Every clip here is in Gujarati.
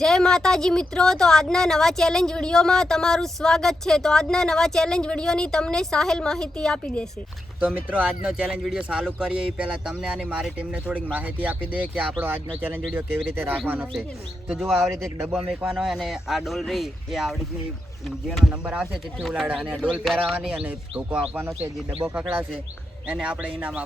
જય માતાજી મિત્રો તો આજના નવા ચેલેન્જ વિડીયોમાં તમારું સ્વાગત છે. તો આજના નવા ચેલેન્જ વિડીયોની તમને સાહેલ માહિતી આપી દેશે. તો મિત્રો આજનો ચેલેન્જ વીડિયો ચાલુ કરીએ. એ પહેલાં તમને અને મારી ટીમને થોડીક માહિતી આપી દે કે આપણો આજનો ચેલેન્જ વીડિયો કેવી રીતે રાખવાનો છે. તો જો આવી રીતે એક ડબ્બો મેકવાનો હોય અને આ ડોલ રહી એ આવી રીતની જેનો નંબર આવશે તેથી ઉલાડે અને ડોલ પહેરાવાની અને ધોકો આપવાનો છે. જે ડબ્બો ખકડાશે એને આપણે ઇનામ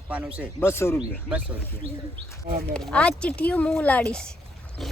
આપવાનું છે. બસો રૂપિયા. બસો રૂપિયા. આ ચિઠ્ઠીઓ હું ઉલાડીશ.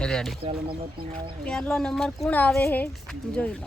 રેડી નંબર કોણ આવે? હે?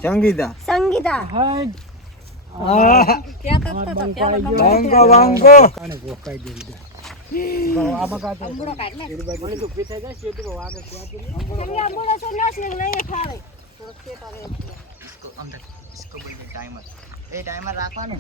સંગીતા. સંગીતા. હાય. ટાઈમર રાખવાનું.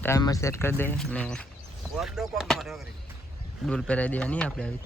ટાઈમર સેટ કરી દે અને ડોલ પહેરાવી દેવાની આપણે આવી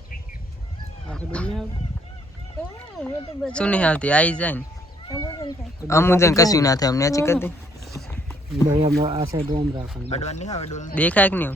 શું નહીં આવતી? આવી જાય ને. અમુજન કશું ના થાય અમને હાચી કરી દે. દેખાય કે નહીં?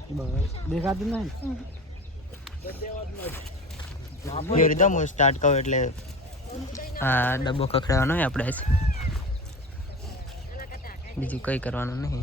હું સ્ટાર્ટ કહું એટલે હા ડબ્બો ખખડાવવાનો હોય આપણે. બીજું કઈ કરવાનું નહીં.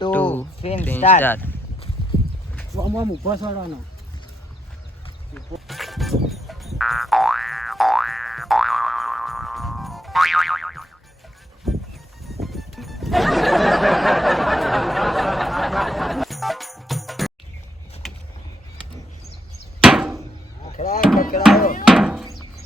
Two two three three start start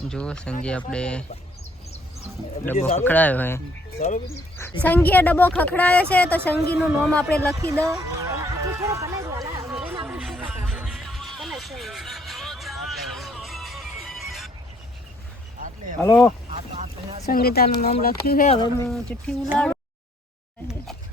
જો સંજય આપણે. ડબ્બો પકડાયો હોય સંગીએ ડબ્બો ખખડાયો છે તો સંગીનું નામ આપણે લખી દો હલો. સંગીતાનું નામ લખ્યું છે હવે હું ચિઠ્ઠી ઉલાડું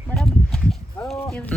બરાબર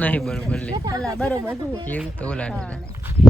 નહીં બરોબર લે. બરોબર. એવું તો ઉલાડી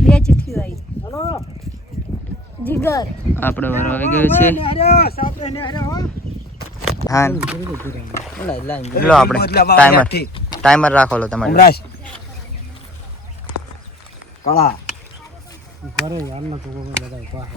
બે ચિઠ્ઠીઓ આવી. જીગર. આપણો વારો આવી ગયો છે. હા. લો આપણે. ટાઈમર ટાઈમર રાખો લો તમારે કળા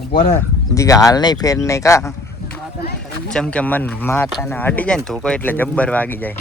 ઊભો રે જી કે હાલ નહીં ફેર નહીં કા? જેમ કે મન માથાને હાટી જાય ને તો કોઈ એટલે જબ્બર વાગી જાય.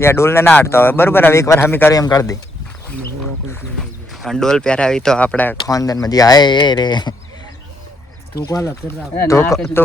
જે ડોલને ના અડતો હોય. બરોબર હવે એકવાર હમી કરી એમ કરી દે. અને ડોલ પહેરાવી તો આપણે ખાનદાનમાં જે આય એ રે. તું કોલ તો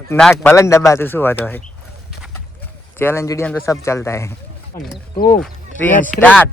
તો નાક ભલે ને દબાતું શું વાતો હોય ચેલેન્જ વીડિયો તો સબ ચલતા હે તું થ્રી સ્ટાર્ટ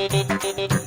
એ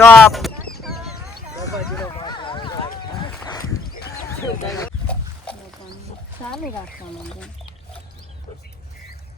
સ્ટોપ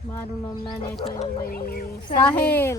મારું નામ ના ભાઈ સાહેલ.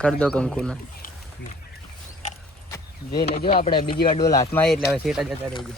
કર દો કંકુના. જોઈ લેજો આપણે બીજી વાર ડોલ હાથમાં એટલે હવે સેટા જતા રહેજો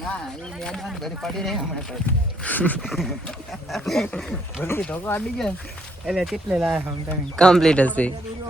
ના એ મેદાન ઘરે પડી રહી હમણાં. ભરતી ધોકો આવી ગયો. એટલે કેટલે લાયા હમ તમે. કમ્પ્લીટ હશે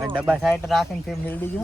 ડબ્બા સાઈડ રાખીને ફેર મિલ દીજો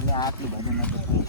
લે આટલું બધું નથી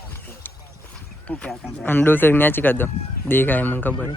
શું ક્યાં એ પકડ દોસ્ત ન્યાચી નેચી કાઢો. દેખાય મને ખબર.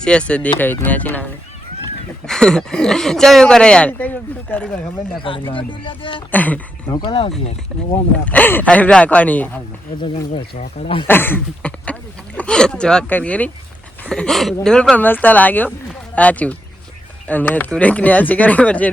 શેષ દેખાય નેચી ના આવે. ચમ કરે યાર આવી રાખવાની જોક કરી ડોલ પણ મસ્ત લાગ્યો સાચું અને તુરેક ન્યાચી કરી પડશે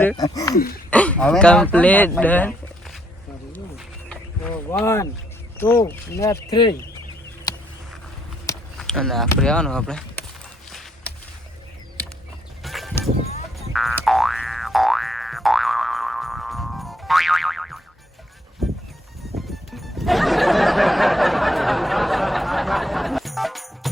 કમ્પ્લીટ ડન વન ટુ ને થ્રી અને આપણે આવવાનું આપણે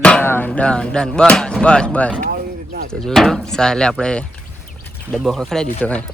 ડન ડન ડન બસ બસ બસ. તો જોઈ લો સાહેલે આપણે ડબ્બો ખખડાઈ દીધો હોય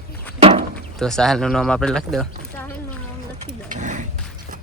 તો સાહેલનું નામ આપણે લખી દો. સાહેલનું નામ લખી દો.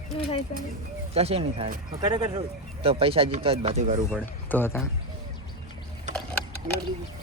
શું થાય સાહેલ? કશું નહીં થાય તો પૈસા જીતો જ બાજુ કરવું પડે. તો હતા વારો આવ્યો છે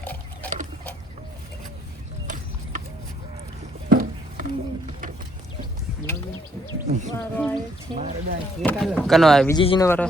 કનો આવે વિજીજીનો વારો?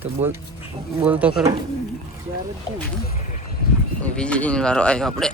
તો બોલ બોલ તો ખરો. વિજીજીનો વારો આવ્યો આપણે.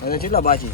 હવે કેટલા બાકી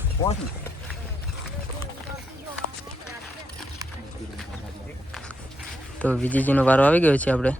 તો વિજીજીનો વારો આવી ગયો છે આપણે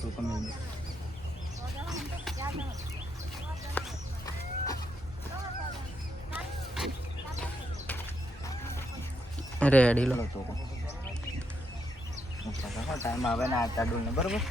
તો તમે રેડી લો તો ટાઈમ આવે ને આ ડોલ ને બરોબર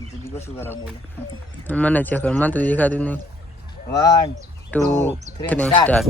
દીદી કશું કરા બોલે મને છે ખબર મને તો દેખાતું નહીં વન ટુ થ્રી સ્ટાર્ટ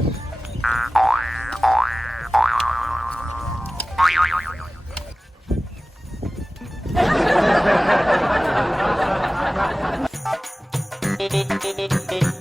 બે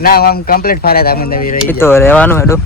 ના આમ કમ્પ્લીટ ફારે તા મને રહી એ તો રહેવાનું હેડું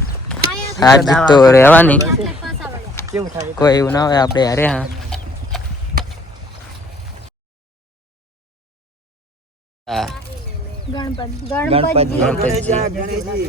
હાર જીત તો રહેવાની પાછા વળ્યા કેવું થાય કોઈ એવું ના હોય આપણે હારે હા હા ગણપતિ ગણપતિ ગણપતજી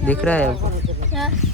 दिख रहा है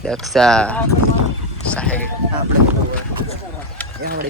દક્ષા સાહેબ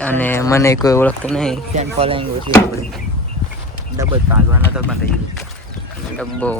અને મને કોઈ ઓળખતું નહીં ફેન ફોલોઈંગ ઓછી આપણે ડબલ ભાગવાનો તો પણ રહી ડબ્બો.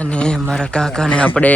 અને મારા કાકાને આપણે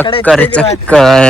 અક્કર ચક્કર.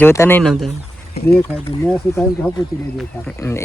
જોતા નહીં નહોતા?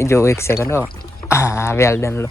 જો એક સેકન્ડ હો. હા વેલ ડન લો.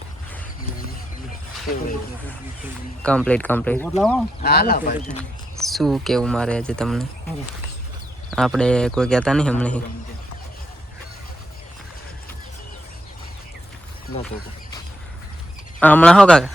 કમ્પ્લીટ કમ્પ્લીટ શું કેવું મારે આજે તમને? આપણે કોઈ કહેતા નહીં હમણાં. હમણાં હો કાકા?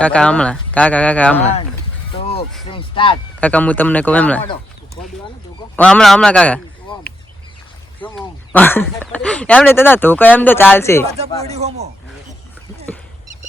કાકા હમણાં. કાકા કાકા હમણાં. કાકા હું તમને કહું હમણાં હમણાં હમણાં કાકા. એમને તો દાદા ધોકો એમ તો ચાલશે.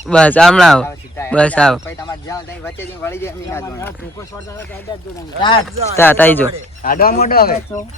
બસ હમણાં આવો. બસ આવો. એમ. સ્ટાર્ટ આવી જો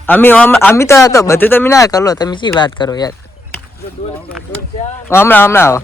અમે અમે તો બધું તમે ના કરો તમે શી વાત કરો યાર? હમણાં હમણાં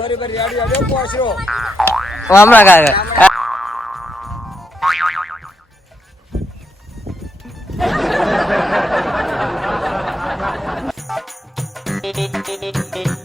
હમણાં કાકા Thank લો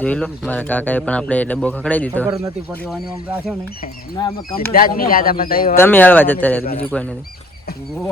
જોઈ લો મારા કાકાએ પણ આપણે ડબ્બો ખકડાઈ દીધો. ખબર નથી પડતી વાની આમ રાખ્યો નહીં. ના અમે સીધા જ નહીં જાતા પણ તઈ તમે હળવા જતા રહ્યા બીજું કોઈ નથી.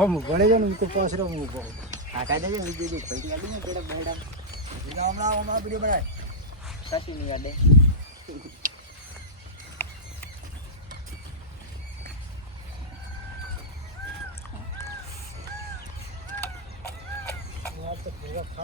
આમ ભણે છે ને ઈ તો પાછળ હું ઊભો હાકા દેજે ને બીજું પૈકી આલી ને પેલા બેડા. હમણાં હમણાં વિડિયો બનાય. કશી નહીં અડે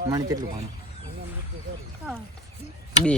મને કેટલું ભણું બે.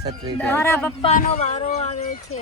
સત્રી મારા પપ્પાનો વારો આવે છે.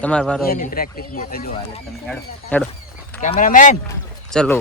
તમારો વારો એની પ્રેક્ટિસ બહુ થઈ જો હાલે તમે હેડો. હેડો. કેમેરામેન! ચલો.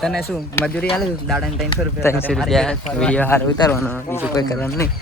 તને શું મજૂરી આલે દાડાને ત્રણસો રૂપિયા ત્રણસો રૂપિયા વીડિયો હાર ઉતારવાનો બીજું કોઈ કરવાનું નહીં.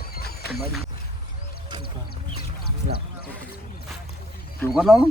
તું બદલાવો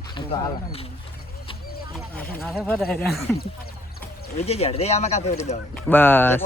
વિજય જડ દે આમાં કા ફેવરી દો બસ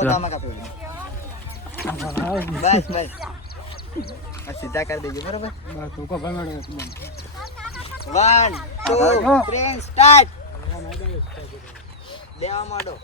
બસ બસ. સીધા કરી દેજો, બરાબર? બસ તો કો ભાઈ 1 2 3 સ્ટાર્ટ દેવા માંડો.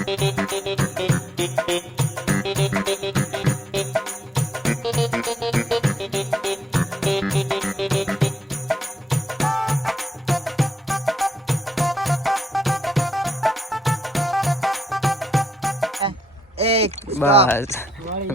Thank you.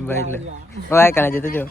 ભાઈ લે. વાય કાણે જતો જો.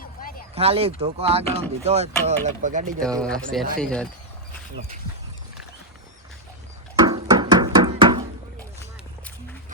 ખાલી ધોકો આગળ દીધો તો લગભગ અડી તો જતો શેર થઈ જત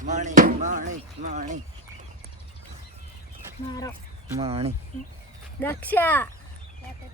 મણી મણી મણી મારો. મણી દક્ષા.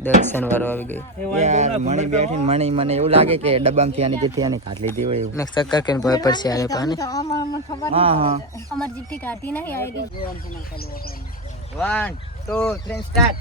દક્ષિણ વાળો આવી ગયો યાર મણી બેઠી મણી મને એવું લાગે કે ડબ્બામાંથી આની જેથી આની કાઢ લીધી હોય એવું. ને ચક્કર કરીને ભય પડશે આરે પાને હા હા. અમાર જીઠી કાઢી નહીં આવી વન ટુ થ્રી સ્ટાર્ટ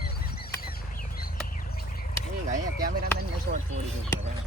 અહીંયા કેમેરામેન ને શોટ થોડી દસ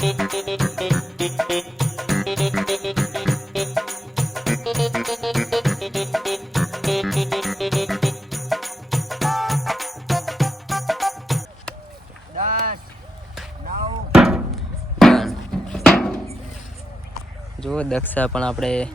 જુઓ દક્ષા પણ આપણે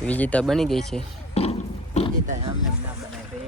વિજેતા બની ગઈ છે જીતા એમ એમ ના બનાય રે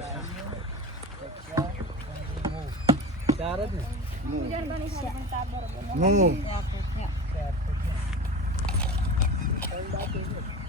ચાર જ ને મૂ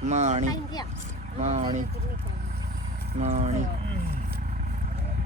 માણી. માણી. માણી.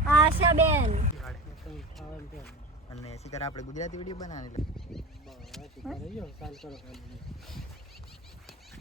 આશાબેન અને શિકાર આપણે ગુજરાતી વીડિયો બનાવેલી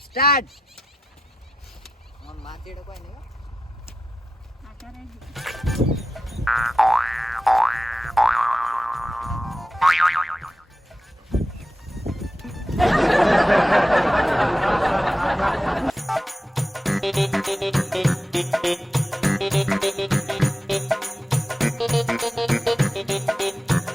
સ્ટાર્ટ. માતીડો કોઈ નહીં હો.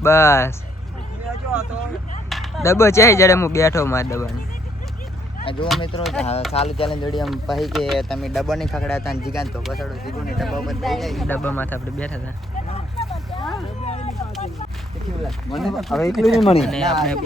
બસ ડબ્બો છે જડે હું બેઠો માર ડબ્બાની આ જુઓ મિત્રો સારું ચેલેન્જ જોડી આમ પછી કે તમે ડબ્બો નહીં ખકડા હતા જીગાન તો કસડો જીગો ડબ્બા બંધ થઈ જાય. ડબ્બા માં આપણે બેઠા હતા.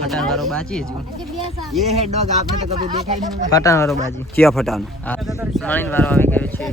ફટાણ વાળો બાજી ડોગ આપને તો કભી દેખાઈ નહીં વાળો બાજી. ચિયા છે.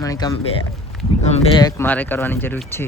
મણી કમ બે કમ બે મારે કરવાની જરૂર છે.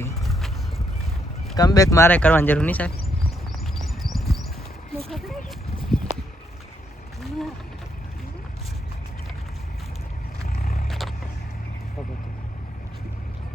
કમ બેક મારે કરવાની જરૂર નહીં સાહેબ.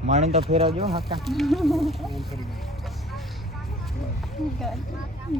માણી તો ફેરવજો હાકા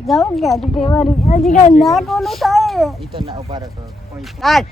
જાઉં કે હજુ ફેવારી હજી કઈ ના કોનું થાય. ઈ તો ના ઊભા રહો કોઈ આજ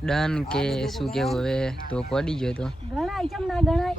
ડન કે શું કેવું હવે? તો પડી ગયો તો. ગણાય ચમ ના ગણાય?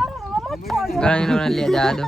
ગણી લો લે જા દો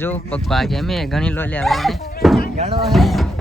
જો પગ પાકે મેં ઘણી લો લે આવે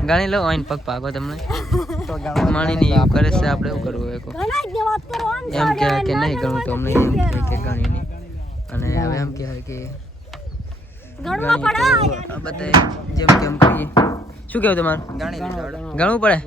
ગણી લો આઈને પગ પાકો તમને તો માણી નહીં એવું કરે છે આપણે એવું કરવું હોય કો ગણાય જ ને વાત કરો. આમ એમ કે કે નહીં ઘણું તો અમને એમ કહે કે ગણી નહીં અને હવે એમ કહેવાય કે બતાય જેમ કેમ કરીએ શું કેવું તમારું ગણી ગણવું? પડે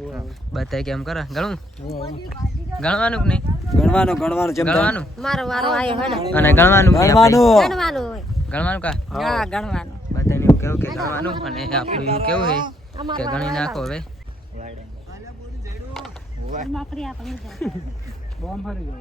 બધાએ કેમ કરે ઘણું ગણવાનું કે નહીં? ગણવાનું ગણવાનું જેમ ગણવાનું? મારો વારો આવ્યો હે ને. અને ગણવાનું ગણવાનું. ગણવાનું હોય. ગણવાનું કા? હા ગણવાનું. બધાને એવું કેવું કે ગણવાનું અને આપણું એવું કેવું હે કે ગણી નાખો હવે. બોમ્બ ફરી ગયો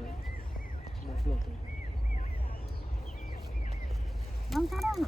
આમ કરો ને.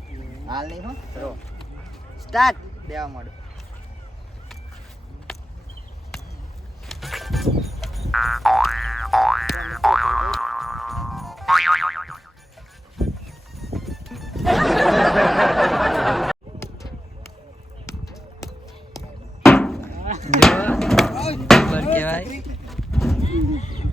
હાલ નહીં હો રો સ્ટાર્ટ. દેવા માંડો. ખબર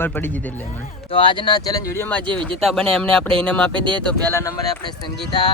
ખબર પડી જતી એટલે મને તો આજના ચેલેન્જ વિડીયોમાં જે વિજેતા બને એમને આપણે ઇનામ આપી દઈએ. તો પહેલા નંબરે આપણે સંગીતા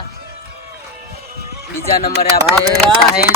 બીજા નંબરે આપણે સાહિલ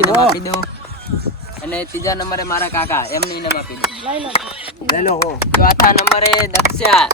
ઇનામ આપી દઉં. અને ત્રીજા નંબરે મારા કાકા એમને ઇનામ આપી દઉં. લઈ લો. લઈ લો નંબરે દક્ષા.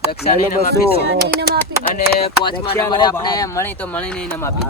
ઇનામ અને પાંચમા નંબરે આપણે મણી તો મણીને ઇનામ આપી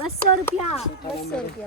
બસો રૂપિયા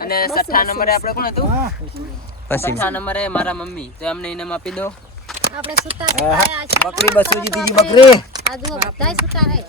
અને છઠ્ઠા નંબરે આપણે કોણ હતું? છઠ્ઠા નંબરે મારા મમ્મી. તો એમને ઇનામ આપી દો. આપણે સુતા સુતા બકરી બસો જીતી બકરી. આ બધાય સુતા હે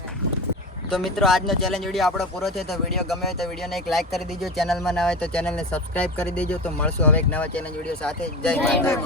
તો મિત્રો આજનો ચેલેન્જ વીડિયો આપણો પૂરો થયો. તો વીડિયો ગમે હોય તો વિડીયોને એક લાઈક કરી દેજો. ચેનલમાં ના હોય તો ચેનલને સબસ્ક્રાઇબ કરી દેજો. તો મળશું હવે એક નવા ચેલેન્જ વીડિયો સાથે. જય માતા